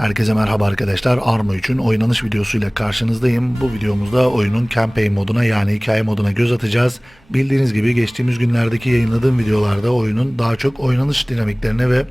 Herkese merhaba arkadaşlar. Arma 3'ün oynanış videosuyla karşınızdayım. Bu videomuzda oyunun campaign moduna yani hikaye moduna göz atacağız. Bildiğiniz gibi geçtiğimiz günlerdeki yayınladığım videolarda oyunun daha çok oynanış dinamiklerine ve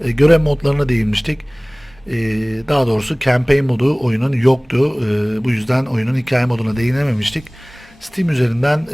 e, görev modlarına değinmiştik. E, daha doğrusu campaign modu oyunun yoktu. E, bu yüzden oyunun hikaye moduna değinememiştik. Steam üzerinden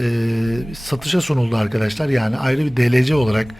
satışa sunuldu arkadaşlar. Yani ayrı bir DLC olarak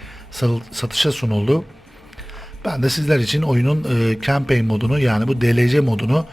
satışa sunuldu. Ben de sizler için oyunun e, campaign modunu yani bu DLC modunu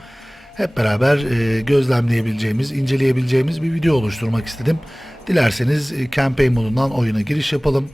hep beraber e, gözlemleyebileceğimiz, inceleyebileceğimiz bir video oluşturmak istedim. Dilerseniz e, campaign modundan oyuna giriş yapalım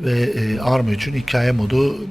ve e, Arma 3'ün hikaye modu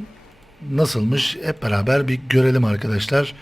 nasılmış hep beraber bir görelim arkadaşlar.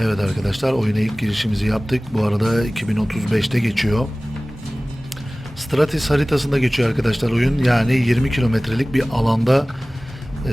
Evet arkadaşlar oyuna ilk girişimizi yaptık. Bu arada 2035'te geçiyor. Stratis haritasında geçiyor arkadaşlar oyun. Yani 20 kilometrelik bir alanda e,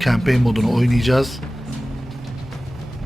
campaign modunu oynayacağız.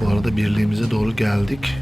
Bu arada birliğimize doğru geldik.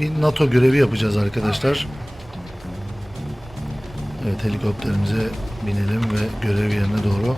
Bir NATO görevi yapacağız arkadaşlar. Evet helikopterimize binelim ve görev yerine doğru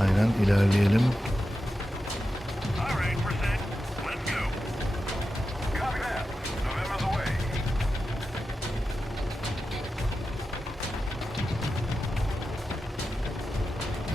aynen ilerleyelim.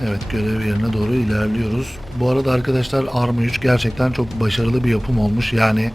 Evet görev yerine doğru ilerliyoruz. Bu arada arkadaşlar Arma 3 gerçekten çok başarılı bir yapım olmuş. Yani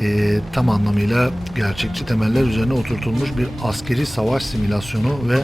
e, tam anlamıyla gerçekçi temeller üzerine oturtulmuş bir askeri savaş simülasyonu ve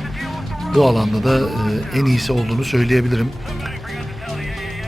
bu alanda da e, en iyisi olduğunu söyleyebilirim.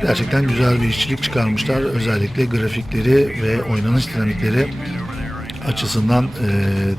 Gerçekten güzel bir işçilik çıkarmışlar. Özellikle grafikleri ve oynanış dinamikleri açısından e,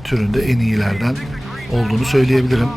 türünde en iyilerden olduğunu söyleyebilirim.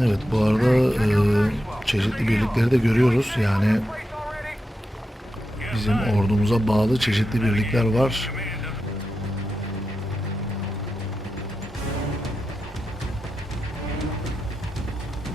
Evet bu arada e, çeşitli birlikleri de görüyoruz. Yani bizim ordumuza bağlı çeşitli birlikler var.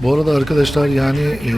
Bu arada arkadaşlar yani e,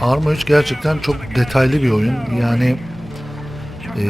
Arma 3 gerçekten çok detaylı bir oyun. Yani e,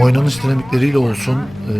oynanış dinamikleriyle olsun, e,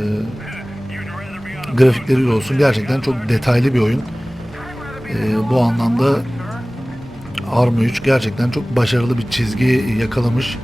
grafikleriyle olsun gerçekten çok detaylı bir oyun. Ee, bu anlamda Arma 3 gerçekten çok başarılı bir çizgi yakalamış.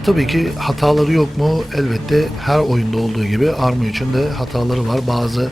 E, tabii ki hataları yok mu? Elbette her oyunda olduğu gibi Arma 3'ün de hataları var. Bazı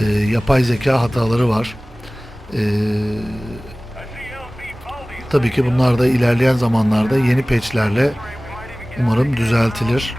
e, yapay zeka hataları var. E, tabii ki bunlar da ilerleyen zamanlarda yeni patchlerle umarım düzeltilir.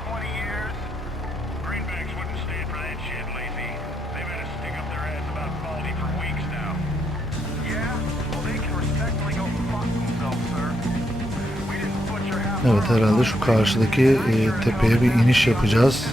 Evet herhalde şu karşıdaki e, tepeye bir iniş yapacağız.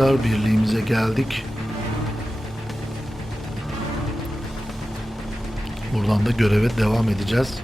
Arkadaşlar birliğimize geldik. Buradan da göreve devam edeceğiz.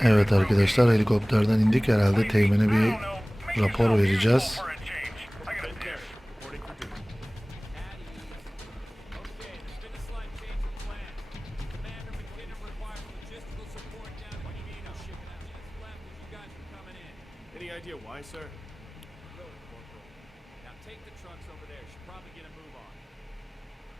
Evet arkadaşlar helikopterden indik herhalde teğmene bir rapor vereceğiz.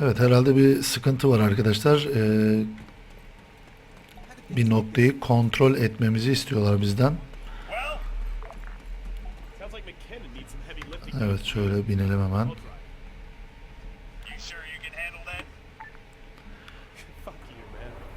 Evet herhalde bir sıkıntı var arkadaşlar. Ee, bir noktayı kontrol etmemizi istiyorlar bizden. Evet şöyle binelim hemen.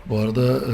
Bu arada e,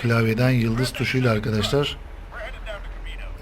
klavyeden yıldız tuşuyla arkadaşlar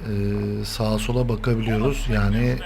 e, sağa sola bakabiliyoruz. Yani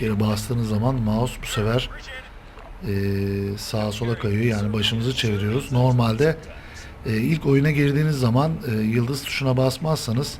kere bastığınız zaman mouse bu sefer e, sağa sola kayıyor. Yani başımızı çeviriyoruz. Normalde e, ilk oyuna girdiğiniz zaman e, yıldız tuşuna basmazsanız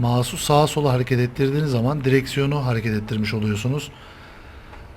mouse'u sağa sola hareket ettirdiğiniz zaman direksiyonu hareket ettirmiş oluyorsunuz.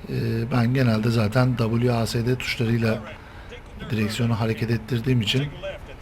E, ben genelde zaten WASD tuşlarıyla direksiyonu hareket ettirdiğim için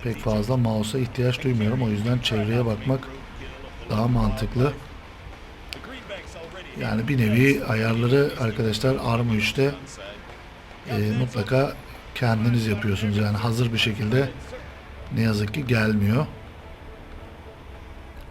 pek fazla mouse'a ihtiyaç duymuyorum. O yüzden çevreye bakmak daha mantıklı. Yani bir nevi ayarları arkadaşlar Arma 3'te e, mutlaka kendiniz yapıyorsunuz. Yani hazır bir şekilde ne yazık ki gelmiyor.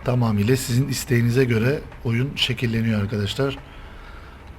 Tamamıyla sizin isteğinize göre oyun şekilleniyor arkadaşlar.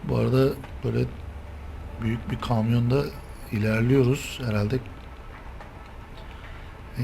Bu arada böyle büyük bir kamyonda ilerliyoruz. Herhalde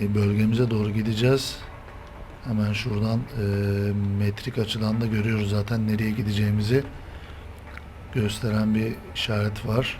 e, bölgemize doğru gideceğiz. Hemen şuradan e, metrik açıdan da görüyoruz zaten nereye gideceğimizi gösteren bir işaret var.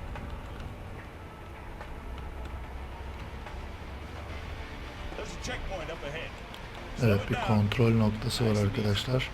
Evet bir kontrol noktası var arkadaşlar.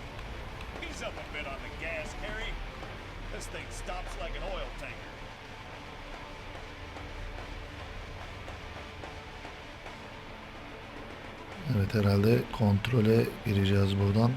Herhalde kontrole gireceğiz buradan.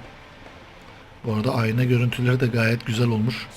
Bu arada ayna görüntüleri de gayet güzel olmuş.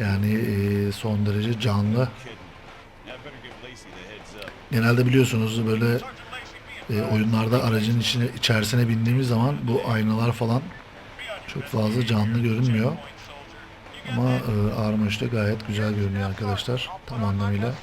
Yani e, son derece canlı. Genelde biliyorsunuz böyle e, oyunlarda aracın içine içerisine bindiğimiz zaman bu aynalar falan çok fazla canlı görünmüyor. Ama e, Arma gayet güzel görünüyor arkadaşlar. Tam anlamıyla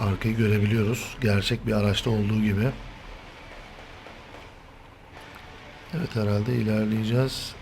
arkayı görebiliyoruz. Gerçek bir araçta olduğu gibi. Evet herhalde ilerleyeceğiz.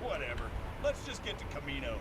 Whatever. Let's just get to Camino.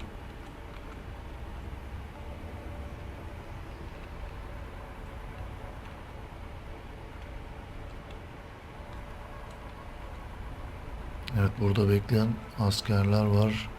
Evet burada bekleyen askerler var.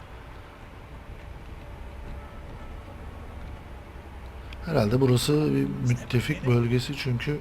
Herhalde burası bir müttefik bölgesi çünkü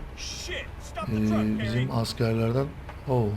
e, bizim askerlerden oh,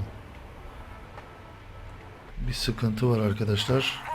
bir sıkıntı var arkadaşlar.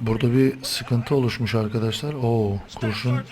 Burada bir sıkıntı oluşmuş arkadaşlar. Oo kurşun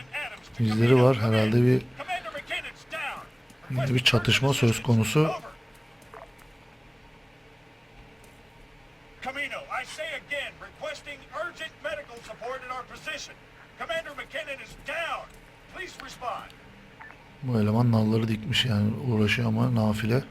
izleri var. Herhalde bir bir çatışma söz konusu. Bu eleman nalları dikmiş yani uğraşıyor ama nafile.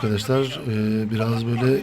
Arkadaşlar. Ee, biraz böyle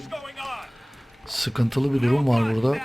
sıkıntılı bir durum var burada.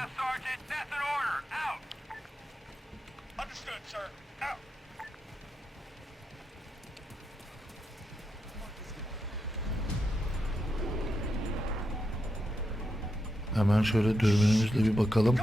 Hemen şöyle dürbünümüzle bir bakalım.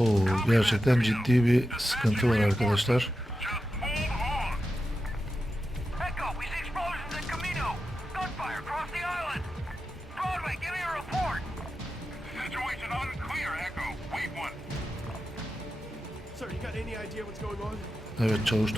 Oo gerçekten ciddi bir sıkıntı var arkadaşlar.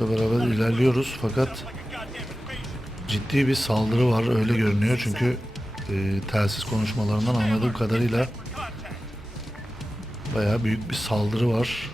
Yunus'la beraber ilerliyoruz fakat ciddi bir saldırı var öyle görünüyor çünkü e, telsiz konuşmalarından anladığım kadarıyla baya büyük bir saldırı var.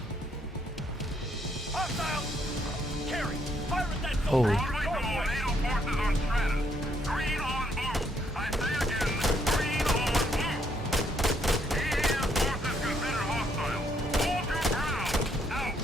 Oh.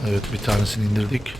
Evet bir tanesini indirdik.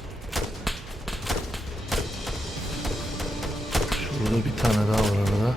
Şurada bir tane daha var arada.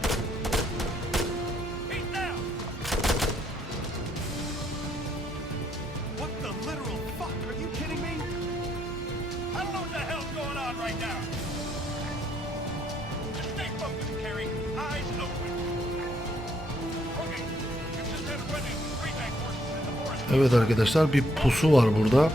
Evet arkadaşlar bir pusu var burada.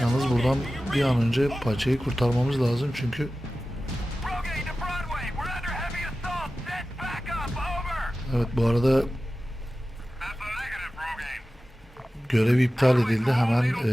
Yalnız buradan bir an önce paçayı kurtarmamız lazım çünkü evet bu arada görev iptal edildi. Hemen eee,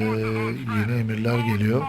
yeni emirler geliyor.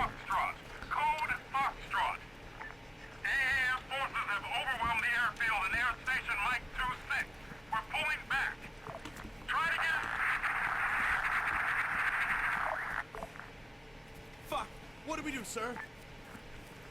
Sir?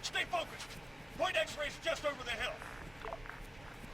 Stay focused. Point X-ray's just over the hill.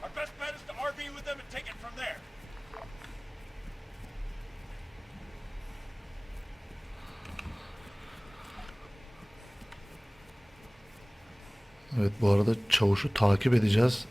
Our best bet is to RV with them and take it from there. Evet bu arada çavuşu takip edeceğiz.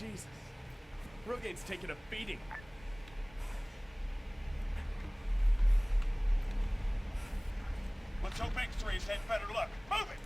Jesus. Rogaine's taking a beating. Let's hope X-rays had better luck. Move it!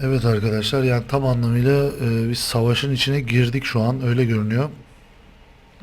Evet arkadaşlar yani tam anlamıyla e, biz savaşın içine girdik şu an öyle görünüyor.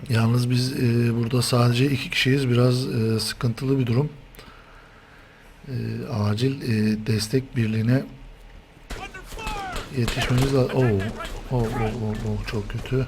Yalnız biz e, burada sadece iki kişiyiz biraz e, sıkıntılı bir durum. E, acil e, destek birliğine yetişmemiz lazım. Oo, oo, oo, oo, oo, çok kötü.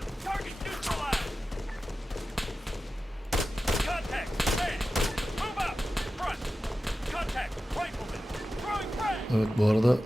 Evet bu arada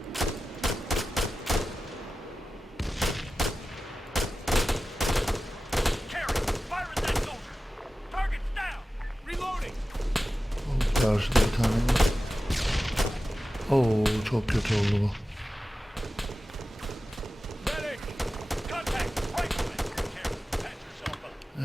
Oo çok kötü oldu bu.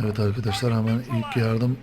Evet arkadaşlar hemen ilk yardım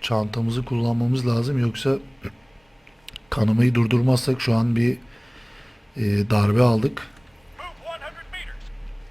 çantamızı kullanmamız lazım yoksa kanamayı durdurmazsak şu an bir e, darbe aldık. Move 100 meters!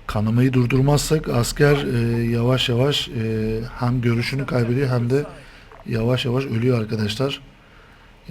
Kanamayı durdurmazsak asker e, yavaş yavaş e, hem görüşünü kaybediyor hem de yavaş yavaş ölüyor arkadaşlar.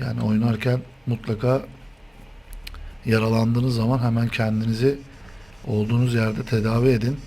Yani oynarken mutlaka yaralandığınız zaman hemen kendinizi olduğunuz yerde tedavi edin.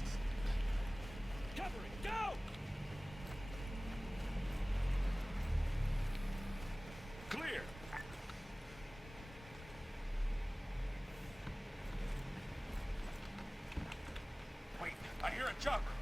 Covering!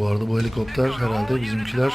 Of us, part of a detachment.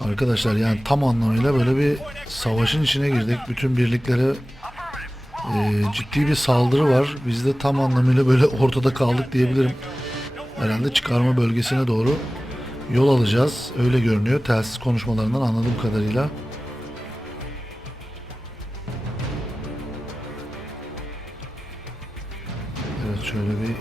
Arkadaşlar yani tam anlamıyla böyle bir savaşın içine girdik. Bütün birliklere e, ciddi bir saldırı var. Biz de tam anlamıyla böyle ortada kaldık diyebilirim. Herhalde çıkarma bölgesine doğru yol alacağız. Öyle görünüyor telsiz konuşmalarından anladığım kadarıyla.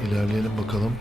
İlerleyelim bakalım.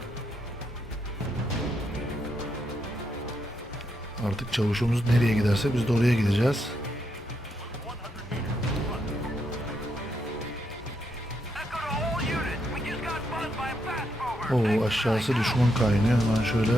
Artık çavuşumuz nereye giderse biz de oraya gideceğiz. Oo aşağısı düşman kaynıyor. Hemen şöyle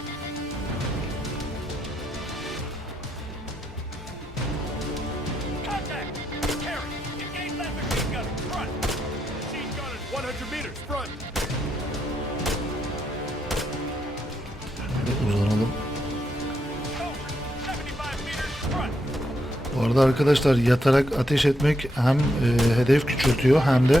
Bu arada arkadaşlar yatarak ateş etmek hem e, hedef küçültüyor hem de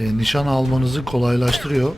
e, nişan almanızı kolaylaştırıyor.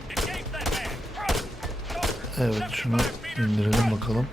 Evet şunu indirelim bakalım.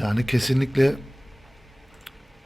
Yani kesinlikle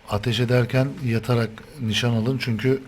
ateş ederken yatarak nişan alın çünkü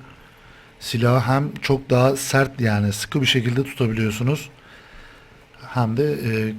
silahı hem çok daha sert yani sıkı bir şekilde tutabiliyorsunuz hem de e,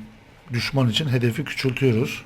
düşman için hedefi küçültüyoruz.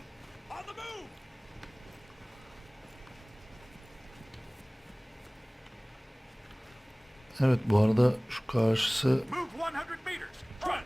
Evet bu arada şu karşısı Move 100 meters. Front.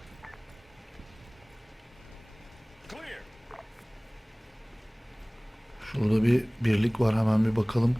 Clear. şurada bir birlik var hemen bir bakalım.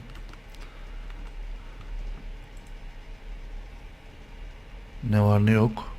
Ne var ne yok.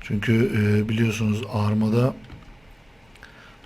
Çünkü e, biliyorsunuz armada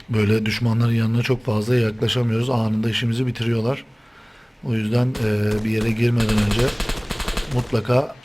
böyle düşmanların yanına çok fazla yaklaşamıyoruz. Anında işimizi bitiriyorlar. O yüzden e, bir yere girmeden önce mutlaka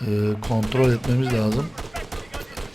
e, kontrol etmemiz lazım.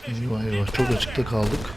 Eyvah eyvah çok açıkta kaldık.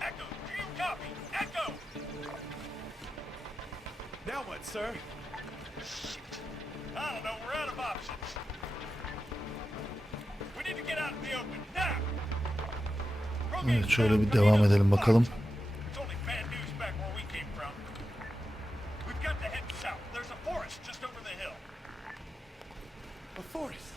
Echo. Do you copy? Echo. Now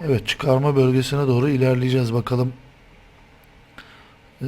Evet çıkarma bölgesine doğru ilerleyeceğiz bakalım. Ee,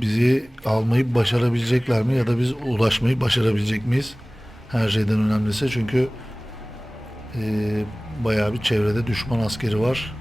bizi almayı başarabilecekler mi ya da biz ulaşmayı başarabilecek miyiz? Her şeyden önemlisi çünkü ee, bayağı bir çevrede düşman askeri var.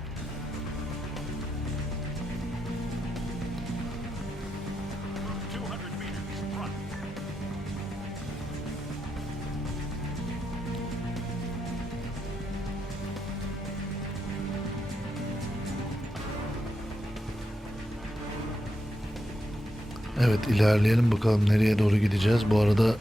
Evet ilerleyelim bakalım nereye doğru gideceğiz. Bu arada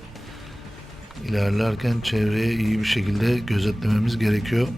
ilerlerken çevreye iyi bir şekilde gözetlememiz gerekiyor.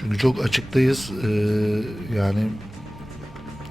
Çünkü çok açıktayız. Ee, yani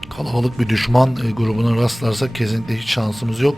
kalabalık bir düşman e, grubuna rastlarsak kesinlikle hiç şansımız yok.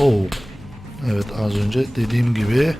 Oo. Evet az önce dediğim gibi Engage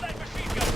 that machine gun.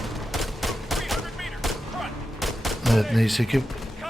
300 meters front. evet neyse ki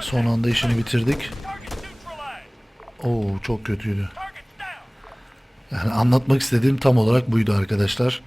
son anda işini bitirdik. Oo çok kötüydü. Yani anlatmak istediğim tam olarak buydu arkadaşlar.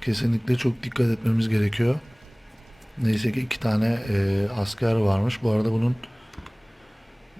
Kesinlikle çok dikkat etmemiz gerekiyor. Neyse ki iki tane e, asker varmış. Bu arada bunun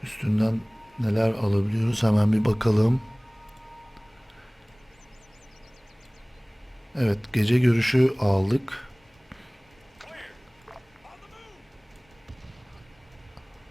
üstünden neler alabiliyoruz hemen bir bakalım. Evet gece görüşü aldık.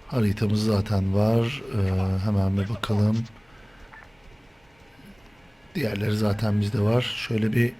Haritamız zaten var. Ee, hemen bir bakalım. Diğerleri zaten bizde var. Şöyle bir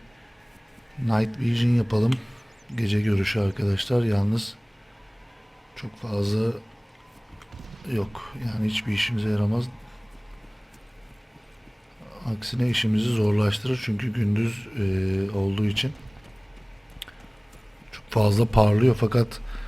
Night Vision yapalım. Gece görüşü arkadaşlar. Yalnız çok fazla yok. Yani hiçbir işimize yaramaz. Aksine işimizi zorlaştırır. Çünkü gündüz e, olduğu için çok fazla parlıyor fakat e,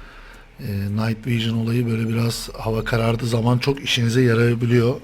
Night Vision olayı böyle biraz hava karardığı zaman çok işinize yarayabiliyor.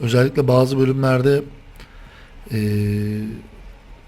Özellikle bazı bölümlerde e,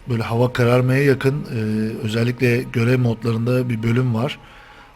böyle hava kararmaya yakın e, özellikle görev modlarında bir bölüm var.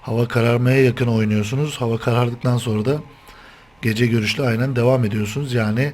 Hava kararmaya yakın oynuyorsunuz. Hava karardıktan sonra da gece görüşle aynen devam ediyorsunuz. Yani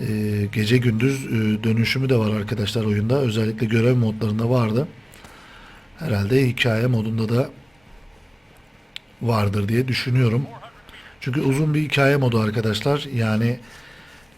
e, gece gündüz e, dönüşümü de var arkadaşlar oyunda. Özellikle görev modlarında vardı. Herhalde hikaye modunda da vardır diye düşünüyorum. Çünkü uzun bir hikaye modu arkadaşlar. Yani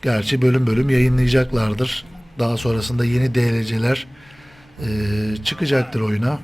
gerçi bölüm bölüm yayınlayacaklardır. Daha sonrasında yeni DLC'ler e, çıkacaktır oyuna.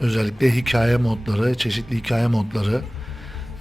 Özellikle hikaye modları, çeşitli hikaye modları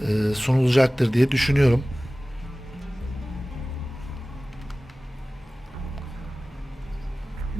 e, sunulacaktır diye düşünüyorum.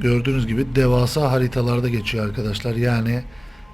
Gördüğünüz gibi devasa haritalarda geçiyor arkadaşlar. Yani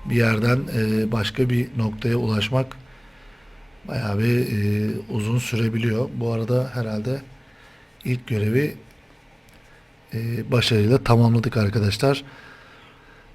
bir yerden e, başka bir noktaya ulaşmak bayağı bir e, uzun sürebiliyor. Bu arada herhalde ilk görevi e, başarıyla tamamladık arkadaşlar.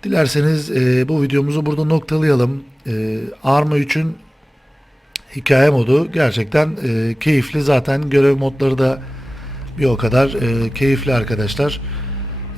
Dilerseniz e, bu videomuzu burada noktalayalım. E, Arma 3'ün hikaye modu gerçekten e, keyifli. Zaten görev modları da bir o kadar e, keyifli arkadaşlar.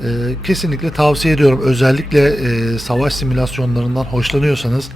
E, kesinlikle tavsiye ediyorum. Özellikle e, savaş simülasyonlarından hoşlanıyorsanız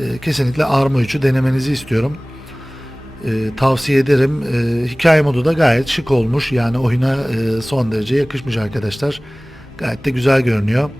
e, kesinlikle Arma 3'ü denemenizi istiyorum. E, tavsiye ederim. E, hikaye modu da gayet şık olmuş. Yani oyuna e, son derece yakışmış arkadaşlar. Gayet de güzel görünüyor.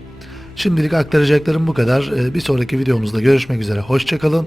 Şimdilik aktaracaklarım bu kadar. E, bir sonraki videomuzda görüşmek üzere. Hoşçakalın.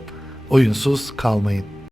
Oyunsuz kalmayın.